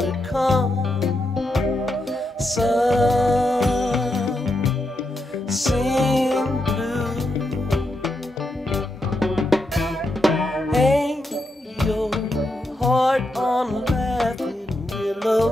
to come. Sun, sing blue. Hang your heart on a laughing willow,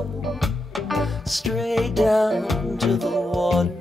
straight down to the water,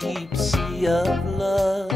deep sea of love.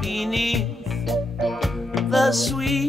Beneath the sweet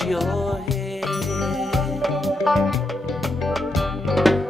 your head.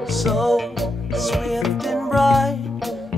So swift and bright,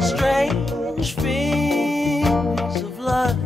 strange fingers of light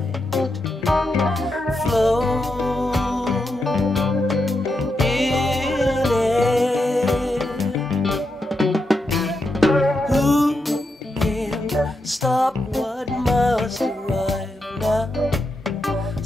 flow. In air. Who can stop what must arise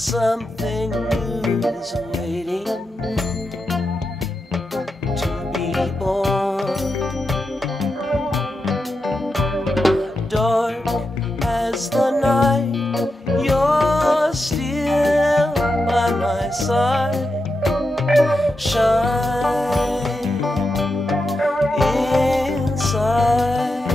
something new is waiting.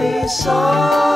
Valley song.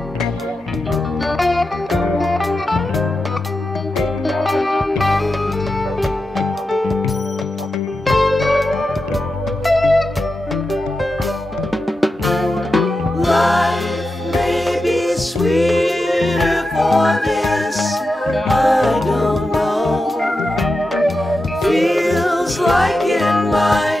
feels like in my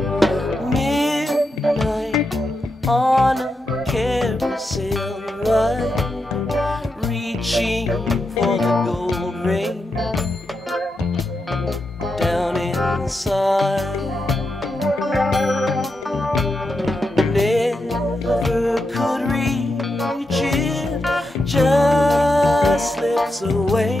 Never could reach it, just slips away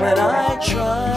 when I try.